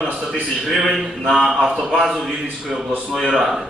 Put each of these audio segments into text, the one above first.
на 100 тисяч гривень на автобазу Вінницької обласної ради.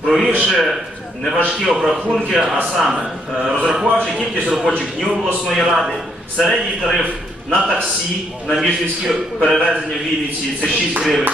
Провівши неважкі обрахунки, а саме е, розрахувавши кількість робочих днів обласної ради, середній тариф на таксі на міжміські перевезення в Вінниці це 6 гривень,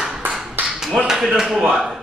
можна підрахувати,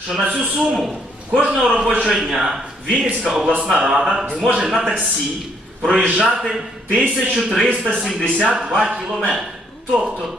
що на цю суму кожного робочого дня Вінницька обласна рада зможе на таксі проїжджати 1372 кілометри. Тобто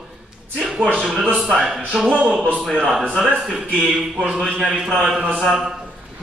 цих коштів недостатньо, щоб голову обласної ради завести в Київ кожного дня відправити назад,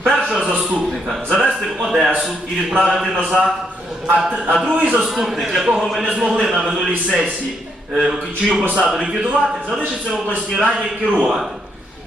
першого заступника завести в Одесу і відправити назад, а, а другий заступник, якого ми не змогли на минулій сесії е, чию посаду ліквідувати, залишиться в обласній раді керувати.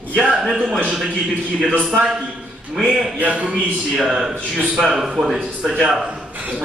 Я не думаю, що такий підхід є достатній. Ми, як комісія, в чию сферу входить стаття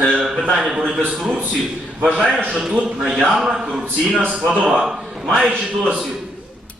е, питання боротьби з корупцією, вважаємо, що тут наявна корупційна складова. Маючи досвід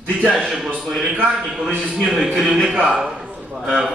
дитячої обласної лікарні, коли зі зміною керівника е,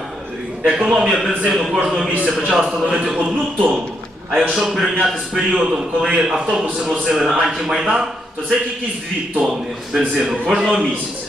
економія бензину кожного місяця почала становити одну тонну, а якщо порівняти з періодом, коли автобуси носили на антимайдан, то це тільки 2 тонни бензину кожного місяця.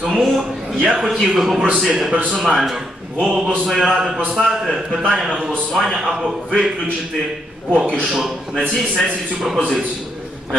Тому я хотів би попросити персонально голову обласної ради поставити питання на голосування або виключити поки що на цій сесії цю пропозицію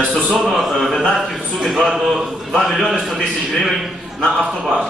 стосовно е, видатків в сумі 2, до 2 мільйони 100 тисяч гривень на автобазу.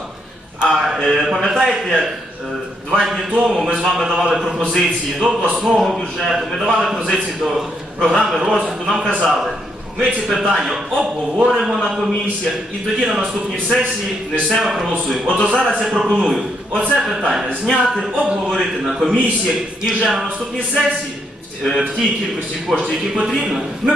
А е, пам'ятаєте, як е, два дні тому ми з вами давали пропозиції до обласного бюджету, ми давали пропозиції до програми розвитку, нам казали, ми ці питання обговоримо на комісіях і тоді на наступній сесії несемо проголосуємо. От зараз я пропоную оце питання зняти, обговорити на комісіях і вже на наступній сесії, е, в тій кількості коштів, які потрібно, ми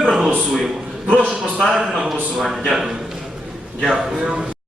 проголосуємо. Прошу поставити на голосування. Дякую. Дякую.